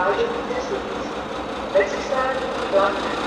mensagem do Jesus. Necessário, claro.